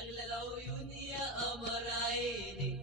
أغلى العيون يا قمر عيني.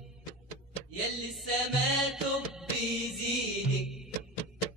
يلي السما تب زيني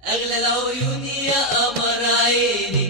أغلى العيون يا قمر عيني.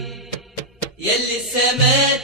يلي السما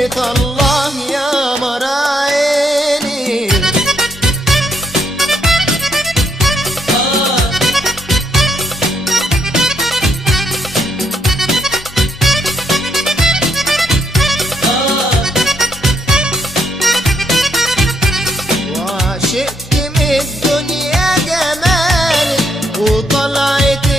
Şeytanı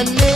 and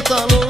Eita, louco